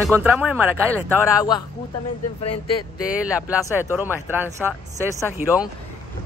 Nos encontramos en Maracay, el estado de Aragua, justamente enfrente de la Plaza de Toro Maestranza César Girón.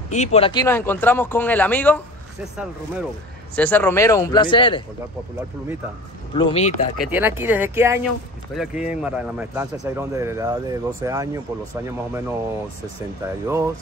Y por aquí nos encontramos con el amigo César Romero. César Romero, un Plumita, placer. Popular, popular Plumita. Plumita, que tiene aquí desde qué año? Estoy aquí en, Mara- en la maestranza de Sairón de la edad de 12 años, por los años más o menos 62.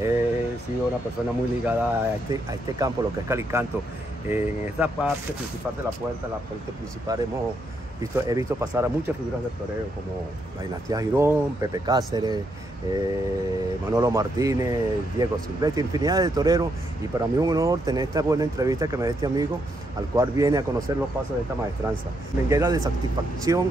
He sido una persona muy ligada a este, a este campo, lo que es Calicanto. En esta parte principal de la puerta, la parte principal, hemos he visto pasar a muchas figuras del toreo, como la dinastía Girón, Pepe Cáceres, eh, Manolo Martínez, Diego Silvestre, infinidad de toreros. Y para mí es un honor tener esta buena entrevista que me da este amigo, al cual viene a conocer los pasos de esta maestranza. Me llena de satisfacción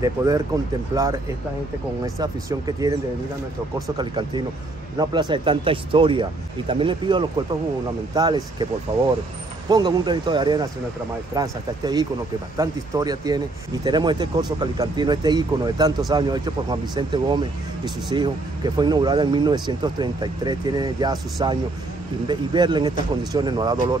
de poder contemplar esta gente con esa afición que tienen de venir a nuestro corso calicantino, una plaza de tanta historia. Y también le pido a los cuerpos gubernamentales que por favor pongan un granito de arena hacia nuestra maestranza, hasta este ícono que bastante historia tiene. Y tenemos este corso calicantino, este ícono de tantos años, hecho por Juan Vicente Gómez y sus hijos, que fue inaugurada en 1933, tiene ya sus años. Y, ve- y verla en estas condiciones no da dolor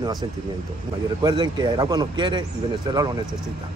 ni da sentimiento. Y recuerden que Aragua nos quiere y Venezuela lo necesita.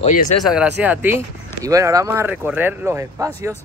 Oye César, gracias a ti. Y bueno, ahora vamos a recorrer los espacios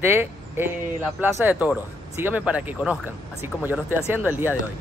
de eh, la Plaza de Toros. Síganme para que conozcan, así como yo lo estoy haciendo el día de hoy.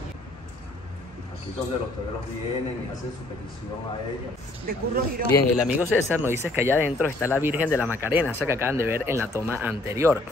Los toreros vienen y hacen su petición a ella. Bien, el amigo César nos dice que allá adentro está la Virgen de la Macarena, esa que acaban de ver en la toma anterior.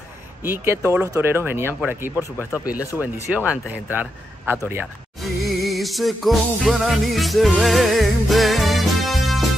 Y que todos los toreros venían por aquí, por supuesto, a pedirle su bendición antes de entrar a torear. Ni se compra ni se vende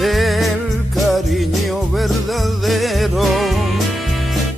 el cariño verdadero.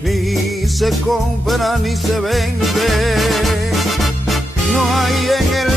Ni se compra ni se vende. No hay en el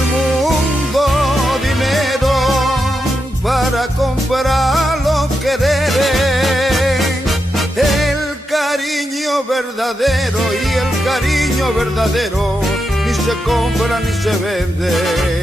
y el cariño verdadero ni se compra ni se vende.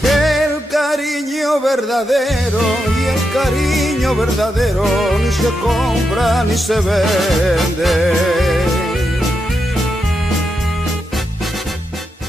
Que el cariño verdadero y el cariño verdadero ni se compra ni se vende.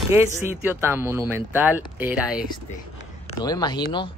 ¿Qué sitio tan monumental era este? No me imagino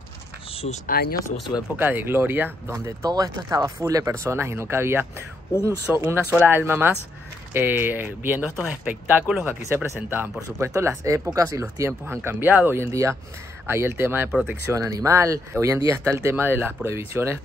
sus años o su época de gloria, donde todo esto estaba full de personas y no cabía una sola alma más eh, viendo estos espectáculos que aquí se presentaban. Por supuesto, las épocas y los tiempos han cambiado. Hoy en día hay el tema de protección animal, hoy en día está el tema de las prohibiciones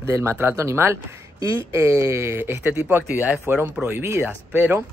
del maltrato animal y eh, este tipo de actividades fueron prohibidas, pero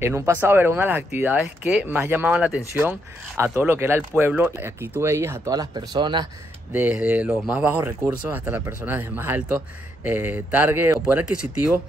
en un pasado era una de las actividades que más llamaban la atención a todo lo que era el pueblo. Aquí tú veías a todas las personas, desde los más bajos recursos hasta las personas de más alto eh, target o poder adquisitivo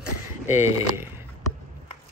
eh,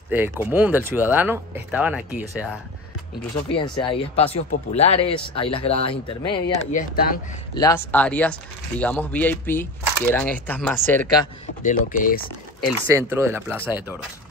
eh, común del ciudadano, estaban aquí. O sea, incluso fíjense, hay espacios populares, hay las gradas intermedias y están las áreas, digamos, VIP, que eran estas más cerca de lo que es el centro de la Plaza de Toros.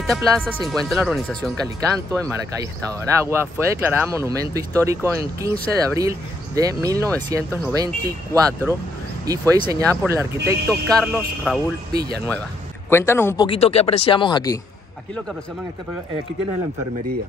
Esta plaza se encuentra en la organización Calicanto, en Maracay, Estado de Aragua. Fue declarada monumento histórico en 15 de abril de 1994 y fue diseñada por el arquitecto Carlos Raúl Villanueva. Cuéntanos un poquito qué apreciamos aquí. Aquí lo que apreciamos en este eh, aquí tienes la enfermería.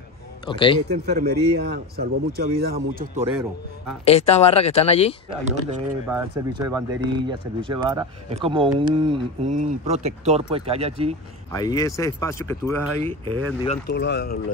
Ok. Aquí esta enfermería salvó muchas vidas a muchos toreros. Ah, Estas barras que están allí, Ahí es donde va el servicio de banderilla, servicio de vara. Es como un, un protector pues, que hay allí. Ahí ese espacio que tú ves ahí es donde iban todos los, la,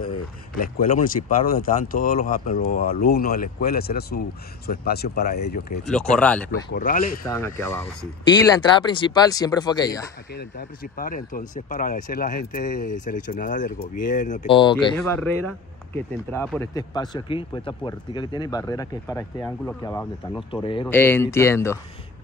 la escuela municipal, donde estaban todos los, los alumnos de la escuela. Ese era su, su espacio para ellos. Que, Los corrales, Los corrales estaban aquí abajo, sí. y la entrada principal siempre fue aquella. Aquí la entrada principal, entonces para es la gente seleccionada del gobierno. Que Ok. Tienes barrera que te entraba por este espacio aquí, por esta puertica que tiene, barrera que es para este ángulo aquí abajo donde están los toreros. Entiendo.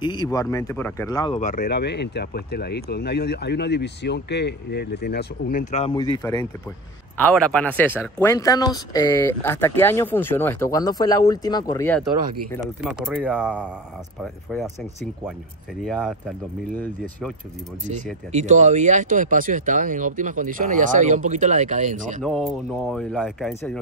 Y igualmente por aquel lado, barrera B, entra por este ladito. Hay una, hay una división que eh, le tiene una entrada muy diferente, pues. Ahora, Pana César, cuéntanos eh, hasta qué año funcionó esto. ¿Cuándo fue la última corrida de toros aquí? Mira, la última corrida fue hace cinco años. Sería hasta el 2018, digo, Sí. 17. Y aquí. todavía estos espacios estaban en óptimas condiciones, ya se veía un poquito la decadencia. No, no, no, la descadencia. sino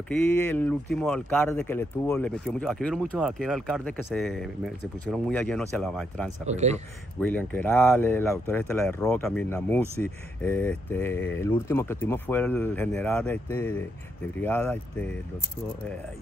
Aquí el último alcalde que le tuvo, le metió mucho. Aquí vieron muchos aquí alcaldes que se, pusieron muy a lleno hacia la maestranza. Por ejemplo, William Querales, la doctora Estela de Roca, Mirna Musi. Este, el último que tuvimos fue el general este, de, de brigada, este, el doctor, eh,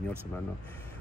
mío, señor.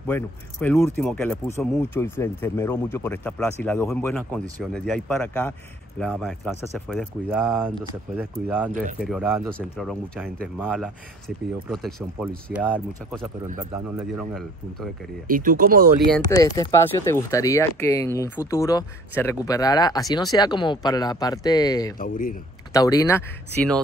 Bueno, fue el último que le puso mucho y se esmeró mucho por esta plaza y la dejó en buenas condiciones. De ahí para acá, la maestranza se fue descuidando, se fue descuidando, deteriorando, se entraron mucha gente mala, se pidió protección policial, muchas cosas, pero en verdad no le dieron el punto que quería. Y tú como doliente de este espacio, ¿te gustaría que en un futuro se recuperara, así no sea como para la parte Taurina. Taurina, sino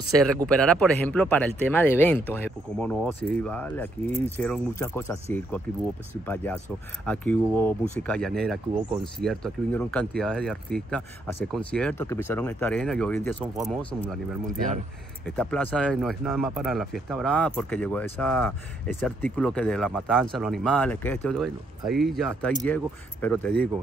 se recuperara, por ejemplo, para el tema de eventos? Pues cómo no, sí, vale, aquí hicieron muchas cosas, circo, aquí hubo pues, payaso, aquí hubo música llanera, aquí hubo conciertos, aquí vinieron cantidades de artistas a hacer conciertos que pisaron esta arena y hoy en día son famosos a nivel mundial. Esta plaza no es nada más para la fiesta brava porque llegó esa, ese artículo que de la matanza, los animales, que esto, bueno, ahí ya, hasta ahí llego, pero te digo,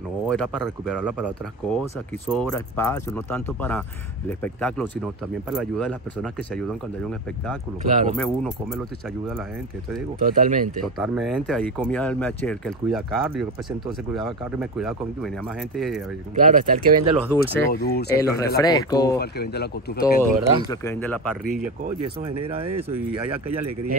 no era para recuperarla para otras cosas, aquí sobra espacio, no tanto para el espectáculo, sino también para la ayuda de las personas que se ayudan cuando hay un espectáculo. Pues Claro. come uno, come el otro y se ayuda a la gente, yo te digo. Totalmente. Totalmente, ahí comía el MH, el que él cuida a Carlos, yo pues entonces cuidaba a Carlos y me cuidaba conmigo, venía más gente. Claro, está el que vende los dulces, los, dulces, eh, los refrescos. el que vende la cotufa, todo, el que vende ¿verdad? pincho, el que vende la parrilla, oye, eso genera eso y hay aquella alegría.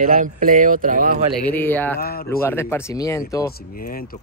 Era empleo, trabajo, alegría, claro, lugar de esparcimiento.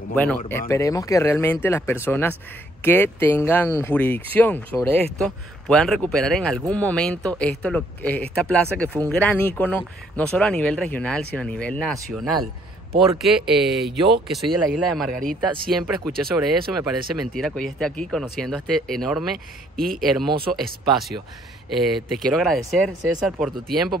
Bueno, no, esperemos que realmente las personas que tengan jurisdicción sobre esto puedan recuperar en algún momento esto, lo- eh, esta plaza que fue un gran ícono, no solo a nivel regional, sino a nivel nacional. Porque eh, yo, que soy de la isla de Margarita, siempre escuché sobre eso. Me parece mentira que hoy esté aquí conociendo este enorme y hermoso espacio. Eh, te quiero agradecer, César, por tu tiempo,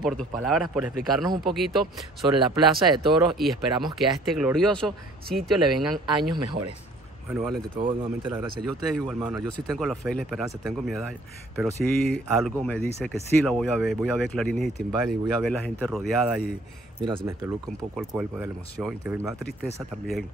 por tus palabras, por explicarnos un poquito sobre la Plaza de Toros y esperamos que a este glorioso sitio le vengan años mejores. Bueno, vale, ante todo, nuevamente la gracia. Yo te digo, hermano, yo sí tengo la fe y la esperanza, tengo mi edad, pero sí algo me dice que sí la voy a ver, voy a ver clarines y timbales y voy a ver la gente rodeada y mira, se me espeluca un poco el cuerpo de la emoción y te me da tristeza también,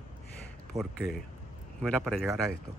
porque no era para llegar a esto,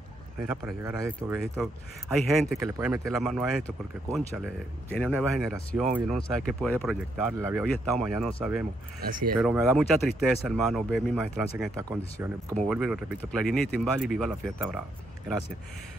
era para llegar a esto, esto. Hay gente que le puede meter la mano a esto porque, concha, tiene una nueva generación y uno no sabe qué puede proyectar. La hoy estado, mañana no sabemos. Así es. Pero me da mucha tristeza, hermano, ver mi maestranza en estas condiciones. Como vuelvo y lo repito, timbal y viva la fiesta brava. Gracias.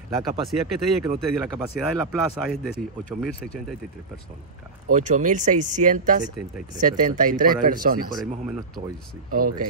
La capacidad que te dije, que no te di, la capacidad de la plaza es de sí, 8.673 personas. acá. 8.673 Sí, por ahí- personas. Sí, por ahí más o menos estoy, sí. Ok.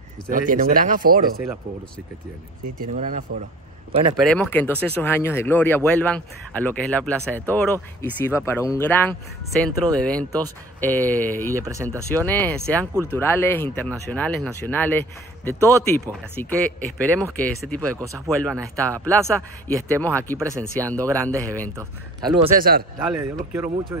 No, tiene un gran aforo. Ese es el aforo, sí que tiene. Sí, tiene un gran aforo. Bueno, esperemos que entonces esos años de gloria vuelvan a lo que es la Plaza de Toros y sirva para un gran centro de eventos eh, y de presentaciones, sean culturales, internacionales, nacionales, de todo tipo. Así que esperemos que ese tipo de cosas vuelvan a esta plaza y estemos aquí presenciando grandes eventos. Saludos, César. Dale, yo los quiero mucho y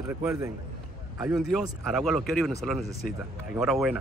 recuerden, hay un Dios, Aragua lo quiere y Venezuela lo necesita. Enhorabuena.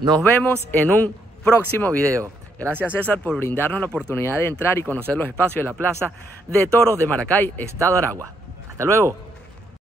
Nos vemos en un próximo video. Gracias César por brindarnos la oportunidad de entrar y conocer los espacios de la Plaza de Toros de Maracay, Estado Aragua. Hasta luego.